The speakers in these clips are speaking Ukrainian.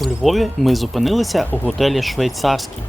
У Львові ми зупинилися у готелі Швейцарський.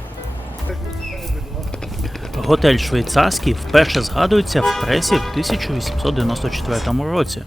Готель Швейцарський вперше згадується в пресі в 1894 році.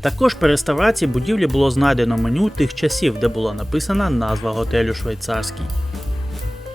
Також при реставрації будівлі було знайдено меню тих часів, де була написана назва готелю Швейцарський.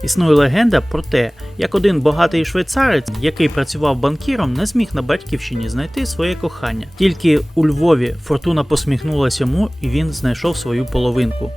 Існує легенда про те, як один багатий швейцарець, який працював банкіром, не зміг на батьківщині знайти своє кохання. Тільки у Львові фортуна посміхнулася йому, і він знайшов свою половинку.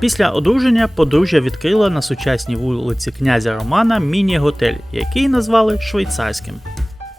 Після одруження подружжя відкрило на сучасній вулиці князя Романа міні-готель, який назвали швейцарським.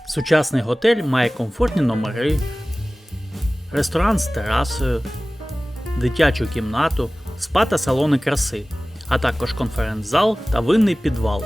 Сучасний готель має комфортні номери, ресторан з терасою, дитячу кімнату, спа та салони краси, а також конференц-зал та винний підвал.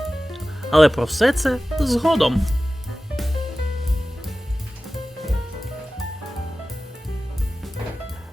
Але про все це згодом.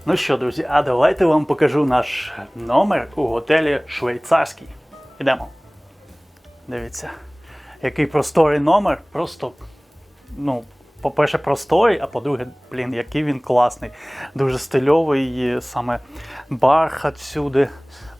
Ну що, друзі, а давайте вам покажу наш номер у готелі Швейцарський. Ідемо. Дивіться, який просторий номер. Просто, ну, по-перше, просторий, а по-друге, блін, який він класний. Дуже стильовий, саме бархат всюди,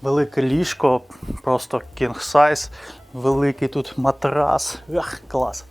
велике ліжко, просто king size, великий тут матрас. Ах, клас.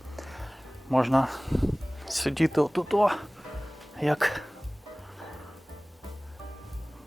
Можна сидіти отут, о, як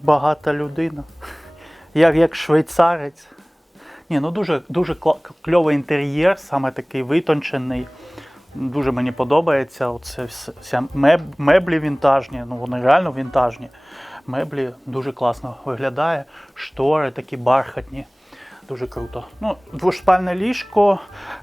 багата людина. Як, як швейцарець. Ні, ну дуже, дуже кльовий інтер'єр, саме такий витончений. Дуже мені подобається. Оце вся меб, меблі вінтажні, ну вони реально вінтажні. Меблі дуже класно виглядає. Штори такі бархатні. Дуже круто. Ну, двошпальне ліжко.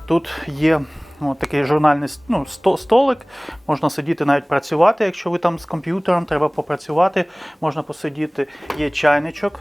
Тут є ну, такий журнальний ну, столик. Можна сидіти навіть працювати, якщо ви там з комп'ютером, треба попрацювати, можна посидіти. Є чайничок.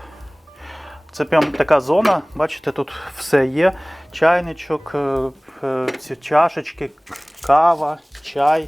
Це прям така зона, бачите, тут все є. Чайничок, е, е, ці чашечки, кава, чай,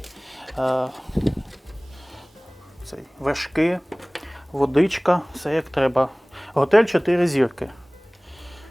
е, цей, вершки, водичка, все як треба. Готель 4 зірки.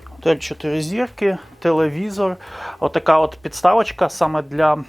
Готель 4 зірки, телевізор. Отака от підставочка саме для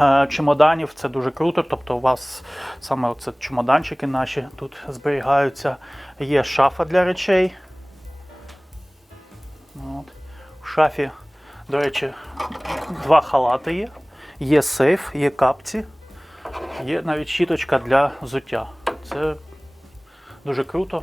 е, чемоданів. Це дуже круто. Тобто у вас саме оце чемоданчики наші тут зберігаються. Є шафа для речей. От. В шафі, до речі, два халати є. Є сейф, є капці, є навіть щіточка для взуття. Це дуже круто.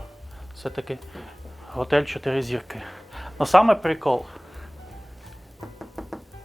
Це таки готель 4 зірки. Ну саме прикол.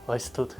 Ось тут.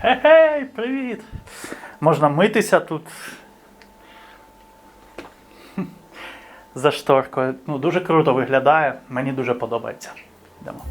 Хе-хей, привіт! Можна митися тут. За шторкою. Ну, дуже круто виглядає. Мені дуже подобається. Йдемо.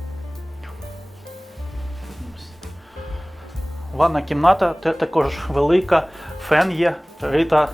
Ванна кімната також велика. Фен є. Рита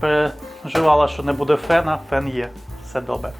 переживала, що не буде фена. Фен є. Все добре.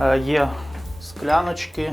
Е, є скляночки,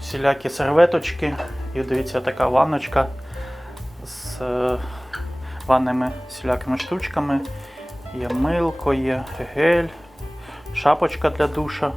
всілякі серветочки. І дивіться, така ванночка з е, ванними всілякими штучками. Є милко, є гель, шапочка для душа,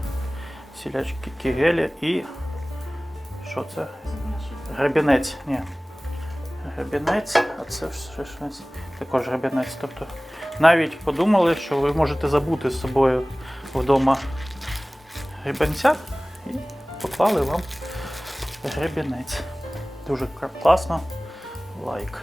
всілячки гелі і. Що це? Гребінець. Ні. Гребінець, а це також гребінець. Тобто навіть подумали, що ви можете забути з собою вдома гребенця і поклали вам гребінець. Дуже класно. Лайк.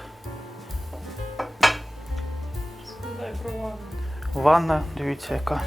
Ванна, дивіться, яка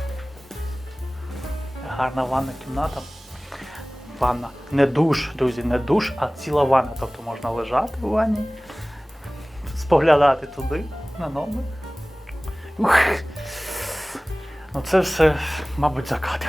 гарна ванна кімната. Ванна. Не душ, друзі, не душ, а ціла ванна. Тобто можна лежати в ванні, споглядати туди, на номер. Ух. Ну це все, мабуть, закат.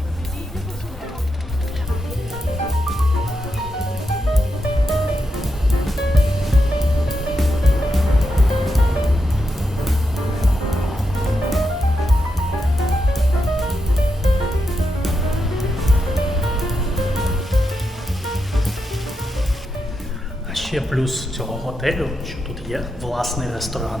Плюс цього готелю, що тут є власний ресторан.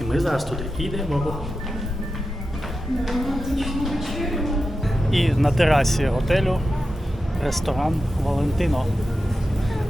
І ми зараз туди йдемо. І на терасі готелю ресторан Валентино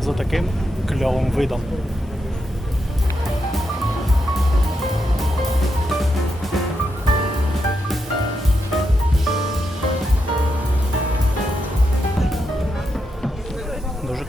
з таким кльовим видом.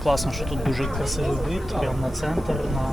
Класно, що тут дуже красивий вид, прямо на центр, на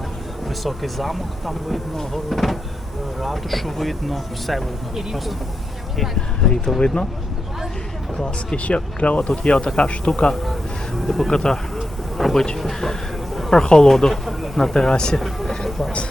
високий замок там видно, гору, ратушу видно, все видно. Просто ріту видно. Клас. Ще кльово тут є така штука, типу, яка робить прохолоду на терасі. Клас.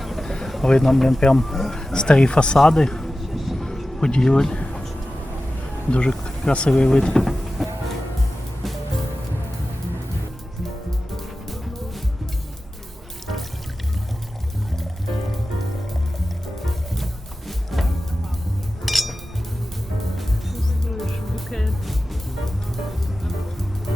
Видно, блін, прям старі фасади будівель. Дуже красивий вид.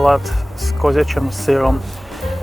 Салат з козячим сиром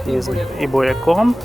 і, і буряком.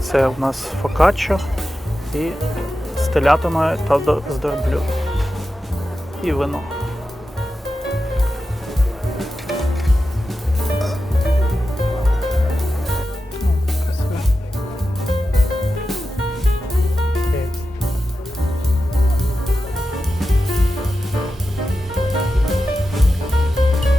Це у нас фокаччо і з телятиною та з. І вино.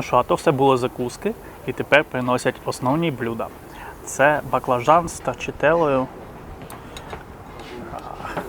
Ну що, а то все було закуски, і тепер приносять основні блюда. Це баклажан з тачителою.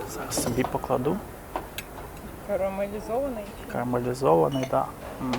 Зараз собі покладу. Карамелізований. Карамелізований, так. Да.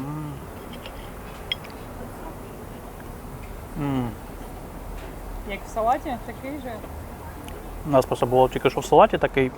Як в салаті, такий же. У нас просто було тільки що в салаті такий.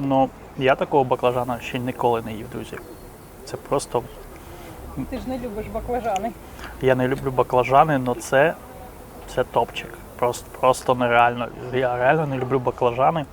Ну, я такого баклажана ще ніколи не їв, друзі. Це просто. Ти ж не любиш баклажани. Я не люблю баклажани, але це, це топчик. Просто, просто нереально. Я реально не люблю баклажани.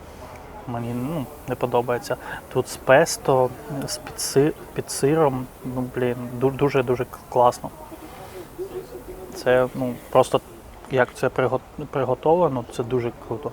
Мені ну, не подобається. Тут з песто, з під, си- під сиром, ну блін, дуже-дуже класно. Це ну, просто як це приго- приготовлено, це дуже круто.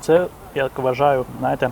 Це, як вважаю, знаєте,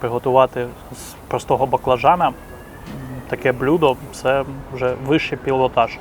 приготувати з простого баклажана таке блюдо це вже вищий пілотаж.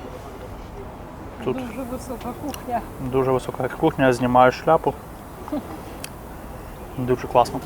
Тут Дуже висока кухня. дуже висока кухня, знімаю шляпу. Дуже класно.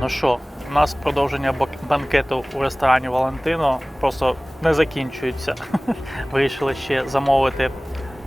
Ну що, у нас продовження банкету у ресторані Валентино просто не закінчується. Вирішили ще замовити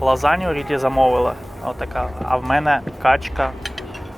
лазанью, Ріті замовила. Отака. А в мене качка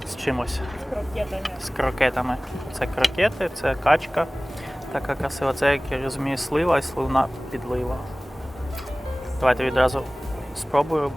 з чимось З крокетами. з крокетами. Це крокети, це качка. Така красива. Це, як я розумію, слива і сливна підлива. Давайте відразу спробую.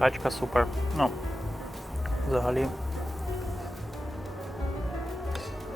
Качка супер. Ну, взагалі.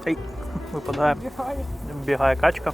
Ей, випадає. Бігає. Бігає качка.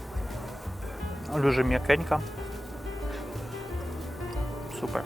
Дуже м'якенька. Супер.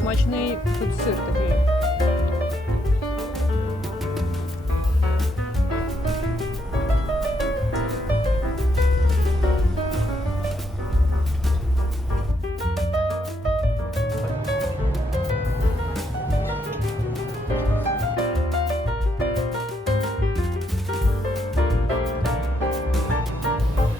Смачний тут сир такий.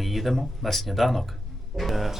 Їдемо на сніданок. Е,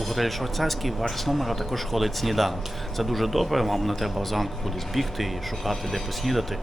У готелі Швейцарський вартість номера також ходить сніданок. Це дуже добре, вам не треба зранку кудись бігти і шукати, де поснідати.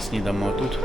Снідамо тут.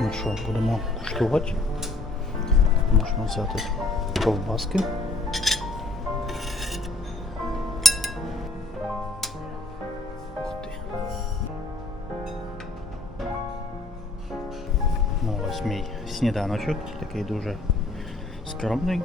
Ну що, будемо куштувати. Можна взяти ковбаски. Сніданочок, такий дуже скромний.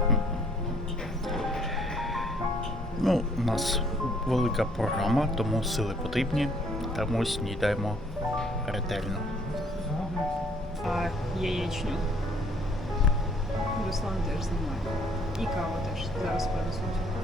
Ну, у нас велика програма, тому сили потрібні, тому снідаємо ретельно. Яєчню. Руслан теж знімає. І каву теж зараз принесуть.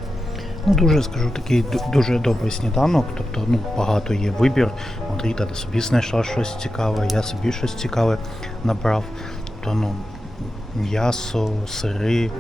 Ну, дуже скажу, такий дуже добрий сніданок. Тобто, ну, багато є вибір. Маргарита собі знайшла щось цікаве, я собі щось цікаве набрав. Тобто, ну, м'ясо, сири,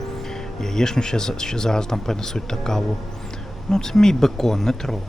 яєчню ще, ще зараз нам принесуть та каву. Ну, це мій бекон, не трогай.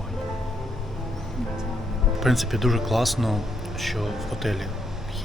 В принципі, дуже класно, що в готелі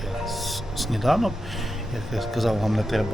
є сніданок. Як я сказав, вам не треба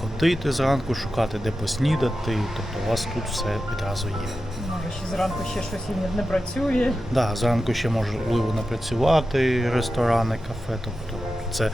ходити зранку, шукати, де поснідати. Тобто у вас тут все відразу є. Може, ще зранку ще щось і не, працює. Да, зранку ще можливо не працювати, ресторани, кафе. Тобто це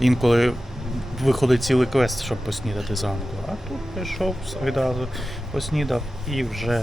інколи виходить цілий квест, щоб поснідати зранку. А тут прийшов відразу, поснідав і вже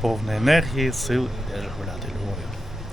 повна енергії, сил йдеш гуляти Львові.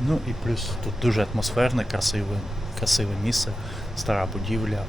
Ну і плюс тут дуже атмосферне, красиве, красиве місце, стара будівля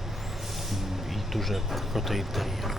дуже крутий інтер'єр.